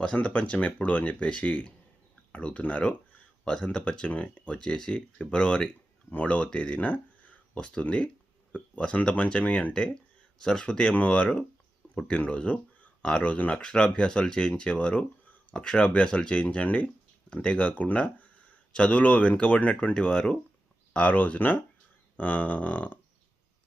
వసంత పంచమి ఎప్పుడు అని చెప్పేసి అడుగుతున్నారు. వసంత పంచమి వచ్చేసి ఫిబ్రవరి మూడవ తేదీన వస్తుంది. వసంత పంచమి అంటే సరస్వతి అమ్మవారు పుట్టినరోజు. ఆ రోజున అక్షరాభ్యాసాలు చేయించేవారు. అక్షరాభ్యాసాలు చేయించండి. అంతేకాకుండా చదువులో వెనుకబడినటువంటి వారు ఆ రోజున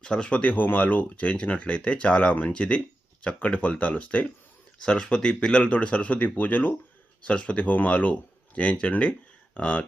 సరస్వతి హోమాలు చేయించినట్లయితే చాలా మంచిది. చక్కటి ఫలితాలు వస్తాయి. సరస్వతి పిల్లలతోటి సరస్వతి పూజలు సరస్వతి హోమాలు చేయించండి.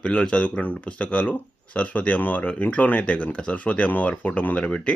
పిల్లలు చదువుకున్న పుస్తకాలు సరస్వతి అమ్మవారు ఇంట్లోనైతే కనుక సరస్వతి అమ్మవారి ఫోటో ముందర పెట్టి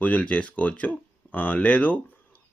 పూజలు చేసుకోవచ్చు. లేదు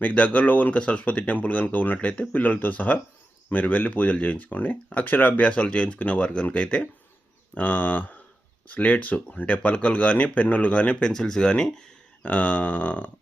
మీకు దగ్గరలో కనుక సరస్వతి టెంపుల్ కనుక ఉన్నట్లయితే పిల్లలతో సహా మీరు వెళ్ళి పూజలు చేయించుకోండి. అక్షరాభ్యాసాలు చేయించుకునే వారు కనుక అయితే స్లేట్స్ అంటే పలకలు కానీ పెన్నులు కానీ పెన్సిల్స్ కానీ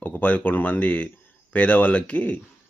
ఒక పదకొండు మంది పేదవాళ్ళకి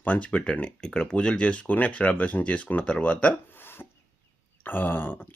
పంచిపెట్టండి. ఇక్కడ పూజలు చేసుకుని అక్షరాభ్యాసం చేసుకున్న తర్వాత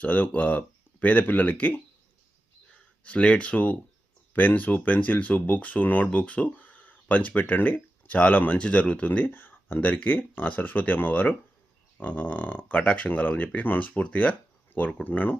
చదువు పేద పిల్లలకి slates pens pencils books notebooks పంచిపెట్టండి. చాలా మంచి జరుగుతుంది. అందరికీ ఆ సరస్వతి అమ్మవారు కటాక్షం కలవని చెప్పేసి మనస్ఫూర్తిగా కోరుకుంటున్నాను.